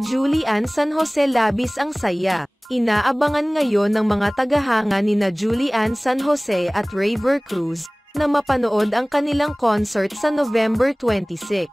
Julian San Jose labis ang saya. Inaabangan ngayon ng mga tagahanga ni na Julian San Jose at Raver Cruz, na mapanood ang kanilang concert sa November 26.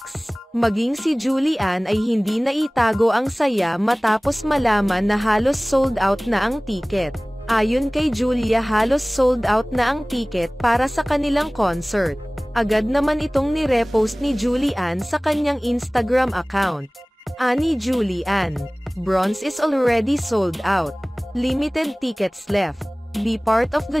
Maging si Julian ay hindi naitago ang saya matapos malaman na halos sold out na ang tiket. Ayon kay Julia halos sold out na ang tiket para sa kanilang concert. Agad naman itong nirepost ni Julian sa kanyang Instagram account. Ani Julian. Bronze is already sold out. Limited tickets left. Be part of the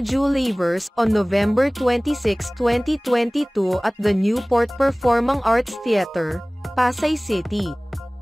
Julievers on November 26, 2022 at the Newport Performing Arts Theater, Pasay City.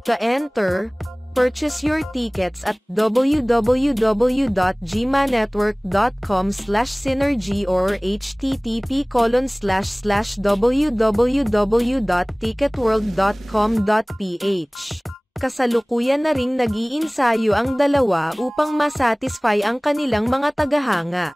To enter, purchase your tickets at www.gmanetwork.com slash synergy or http colon slash slash www.ticketworld.com.ph Kasalukuyan na ring nag-iinsayo ang dalawa upang masatisfy ang kanilang mga tagahanga.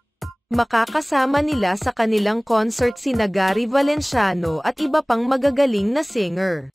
Makakasama nila sa kanilang concert si Gary Valenciano at iba pang magagaling na singer.